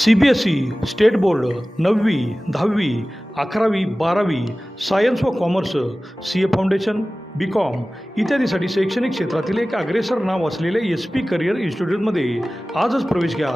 C B S E state board नववी दहावी अकरावी बारावी सायन्स व commerce C A foundation B com इत्यादीसाठी शैक्षणिक क्षेत्रातील एक अग्रेसर नाव असलेल्या एस पी करिअर इन्स्टिट्यूटमध्ये आजच प्रवेश घ्या.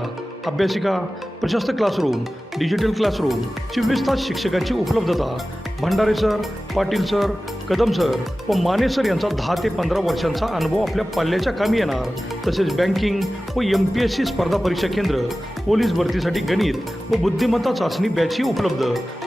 अभ्यासिका प्रशस्त क्लासरूम डिजिटल क्लासरूम चोवीस तास शिक्षकाची उपलब्धता. Bhandare sir Patil sir Kadam sir व माने सर यांचा दहा ते पंधरा वर्षांचा अनुभव आपल्या पाल्याच्या कामी येणार. तसेच बँकिंग व एम पी एस सी स्पर्धा परीक्षा केंद्र पोलीस भरतीसाठी गणित व बुद्धिमत्ता चाचणी बॅचही उपलब्ध.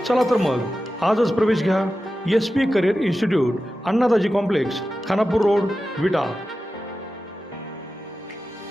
चला तर मग आजच प्रवेश घ्या. S P career institute Annadaji complex Khanapur road Vita.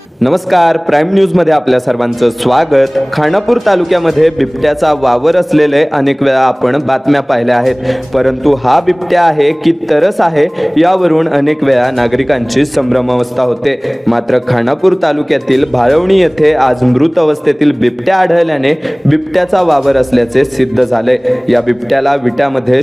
नमस्कार प्राईम न्यूजमध्ये आपल्या सर्वांचं स्वागत. खानापूर तालुक्यामध्ये बिबट्याचा वावर असलेले अनेक वेळा आपण बातम्या पाहिल्या आहेत. परंतु हा बिबट्या आहे की तरस आहे यावरून अनेक वेळा नागरिकांची संभ्रमावस्था होते. मात्र खानापूर तालुक्यातील भाळवणी येथे आज मृत अवस्थेतील बिबट्या आढळल्याने बिबट्याचा वावर असल्याचे सिद्ध झाले. या बिबट्याला विट्यामध्ये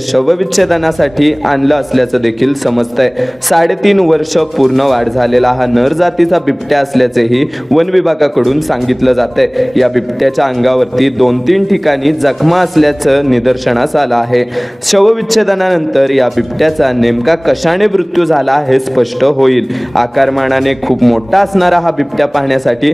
शवविच्छेदनासाठी आणलं असल्याचं देखील समजतंय. साडेतीन वर्ष पूर्ण वाढ झालेला हा नर जातीचा बिबट्या असल्याचेही वन विभागाकडून सांगितलं जातंय. या बिबट्याच्या अंगावरती दोन तीन ठिकाणी जखमा असल्याचं निदर्शनास आलं आहे. शवविच्छेदनानंतर या बिबट्याचा नेमका कशाने मृत्यू झाला हे स्पष्ट होईल. आकारमानाने खूप मोठा असणारा हा बिबट्या पाहण्यासाठी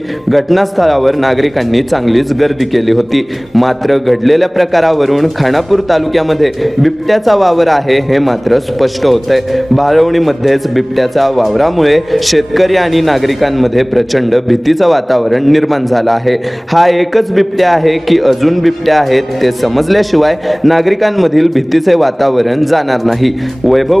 घटनास्थळावर नागरिकांनी चांगलीच गर्दी केली होती. मात्र घडलेल्या प्रकारावरून खानापूर तालुक्यामध्ये बिबट्याचा वावर आहे हे मात्र स्पष्ट होत आहे बाळवणीमध्येच बिबट्याचा वावरामुळे शेतकरी आणि नागरिकांमध्ये प्रचंड भीतीचं वातावरण निर्माण झालं आहे. हा एकच बिबट्या आहे की अजून बिबट्या आहेत ते समजल्याशिवाय नागरिकांमधील भीतीचे वातावरण जाणार नाही. Vaibhav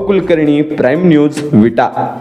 Kulkarni prime news Vita.